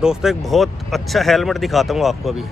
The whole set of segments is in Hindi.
दोस्तों एक बहुत अच्छा हेलमेट दिखाता हूँ आपको अभी।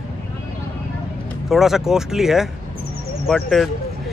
थोड़ा सा कॉस्टली है बट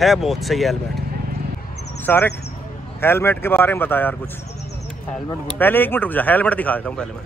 है बहुत सही हेलमेट। सारे हेलमेट के बारे में बता यार कुछ। हेलमेट पहले एक मिनट रुक जा हेलमेट दिखा देता हूँ पहले मैं।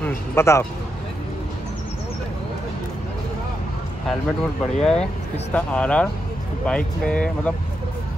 हम्म, बताओ। हेलमेट बहुत बढ़िया है इसका आर आर? बाइक में मतलब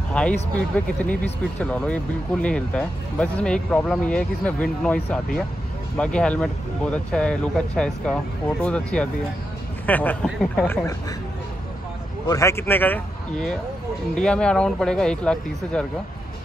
हाई स्पीड पे कितनी भी स्पीड चला लो ये बिल्कुल नहीं हिलता है। बस इसमें एक प्रॉब्लम ये है कि इसमें विंड नॉइस आती है। बाकी हेलमेट बहुत अच्छा है लुक अच्छा है इसका फ़ोटोज़ अच्छी आती है। और है कितने का ये? ये इंडिया में अराउंड पड़ेगा एक लाख तीस हज़ार का।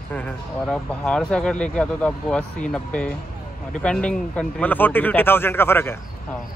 हम्म, हम्म। और आप बाहर से अगर लेके आते हो तो आपको अस्सी नब्बे डिपेंडिंग कंट्री मतलब फोर्टी फिफ्टी थाउज़ेंड का फ़र्क है? हाँ।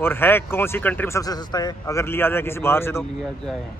और है कौन सी कंट्री में सबसे सस्ता है? अगर लिया जाए किसी बाहर से तो? लिया जाए।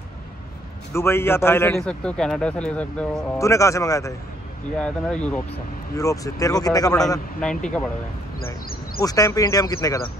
दुबई या से ले सकते हो कनाडा से ले सकते हो तूने कहाँ से मंगाया था ये? आया था मेरा यूरोप से। यूरोप से। तेरे को कितने का पड़ा था? नाइन्टी का पड़ा था। उस टाइम पे इंडिया में कितने का था?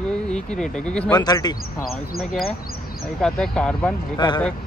ये एक ही रेट है क्योंकि इसमें थर्टी हाँ इसमें क्या है? एक आता है कार्बन एक हाँ, आता है।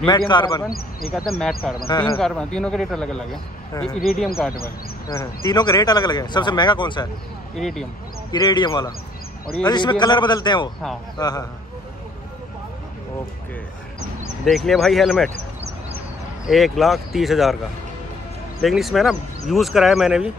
मैट कार्बन एक आता है मैट कार्बन हाँ, तीन हाँ। कार्बन तीनों के रेट अलग अलग है। हाँ, ये हाँ। इरेडियम कार्बन तीनों के रेट अलग अलग है। सबसे महँगा कौन सा है? इरेडियम इरेडियम वाला। और ये इसमें कलर बदलते हैं वो। हाँ। हाँ हाँ हाँ। ओके। देख लिया भाई हेलमेट। एक लाख तीस हज़ार का। लेकिन इसमें ना यूज़ कराया मैंने भी।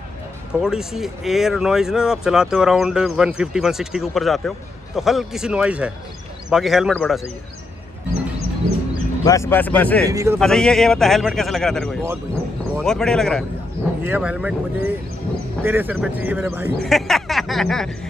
थोड़ी सी एयर नॉइज़ ना आप चलाते हो अराउंड 150 160 के ऊपर जाते हो तो हल्की सी नॉइज़ है। बाकी हेलमेट बड़ा सही है। बस बस बस। अच्छा ये ये बता हेलमेट कैसा लग रहा है तेरे को बहुत बढ़िया। बहुत बढ़िया लग रहा है। ये अब हेलमेट मुझे तेरे सिर पे चाहिए मेरे भाई।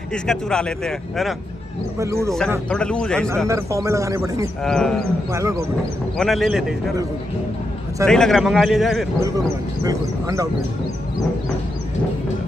इसका चुरा लेते हैं है ना? मैं लूज होगा ना। थोड़ा लूज है अं- इसका। अंदर फॉर्म लगाने पड़ेंगे। हाँ। वरना ले लेते इसका। अच्छा सही लग रहा है मंगा लिया जाए फिर। बिल्कुल बिल्कुल अनडाउटेड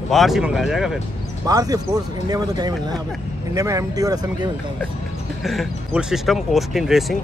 बाहर से मंगाया जाएगा फिर। बाहर से ऑफकोर्स इंडिया में तो क्या मिलना है इंडिया में एमटी और एस के मिलता है। Full system Austin racing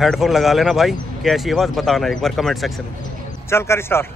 headphone लगा लेना भाई। कैसी आवाज़ बताना एक बार कमेंट सेक्शन में। चल कर स्टार्ट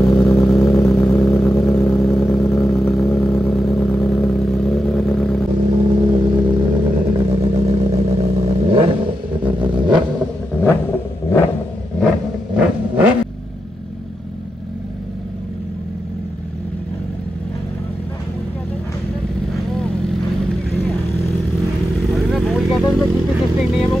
भूल गया था इसमें जीपी सिस्टिंग नहीं है मैं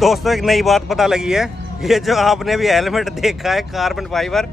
दोस्तों एक नई बात पता लगी है। ये जो आपने भी हेलमेट देखा है कार्बन फाइबर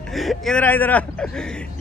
इधर आ, इधर आ।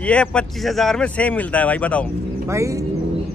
ये पच्चीस हज़ार में सेम मिलता है भाई बताओ। भाई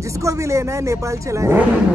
जिसको भी लेना है नेपाल चलाए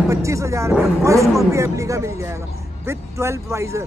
पच्चीस हज़ार में फ़र्स्ट कॉपी एप्ली का मिल जाएगा विद ट्वेल्व वाइजर।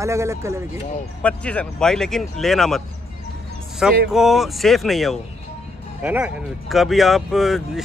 अलग अलग कलर के। पच्चीस भाई लेकिन लेना मत। सबको सेफ़ नहीं है वो। है ना? कभी आप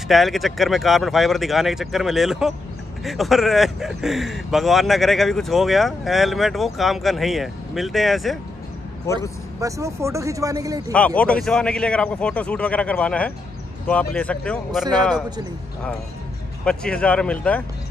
स्टाइल के चक्कर में कार्बन फाइबर दिखाने के चक्कर में ले लो। और भगवान ना करे कभी कुछ हो गया हेलमेट वो काम का नहीं है। मिलते हैं ऐसे। और कुछ बस वो फ़ोटो खिंचवाने के लिए ठीक हाँ फ़ोटो खिंचवाने के लिए अगर आपको फ़ोटो शूट वगैरह करवाना है तो आप ले सकते हो वरना कुछ नहीं। हाँ पच्चीस हज़ार मिलता है।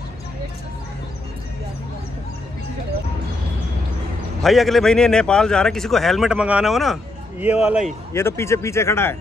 भाई अगले महीने नेपाल जा रहा है किसी को हेलमेट मंगाना हो ना? ये वाला ही। ये तो पीछे पीछे खड़ा है।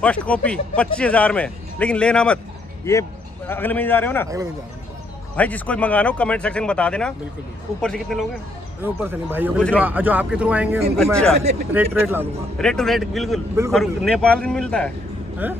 फ़र्स्ट कॉपी पच्चीस हज़ार में। लेकिन लेना मत। ये अगले महीने जा रहे हो ना? अगले में जा रहा हूँ। भाई जिसको मंगाना हो कमेंट सेक्शन में बता देना। बिल्कुल ऊपर से कितने लोग हैं? ऊपर से नहीं भाइयों कुछ जो, जो आपके थ्रू आएँगे उनको मैं अच्छा। रेट रेट ला दूँगा। रेट टू रेट बिल्कुल। बिल्कुल, नेपाल में मिलता है?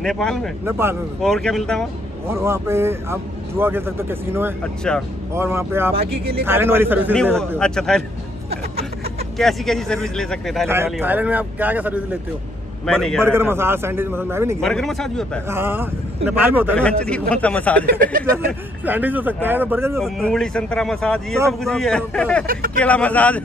नेपाल में? नेपाल में। और क्या मिलता है वहाँ? और वहाँ पे आप जुआ खेल सकते हो कैसीनो है। अच्छा। और वहाँ पे आप बाकी के लिए थाईलैंड वाली सर्विस ले सकते हो। अच्छा थाईलैंड कैसी कैसी सर्विस ले सकते हैं थाईलैंड वाली थाईलैंड में आप क्या क्या सर्विस लेते हो? मैं नहीं बर्गर मसाज सैंडविच मसाज मैं भी नहीं बर्गर मसाज भी होता है। हाँ नेपाल में होता है कौन सा मसाज सैंडविच हो सकता है तो बर्गर हो सकता मूली संतरा मसाज ये सब, कुछ भी है केला मसाज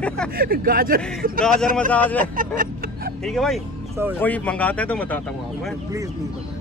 गाजर। गाजर मसाज ठीक है भाई? हो कोई मंगाता है तो बताता हूँ आपको प्लीज़ प्लीज़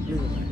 प्लीज़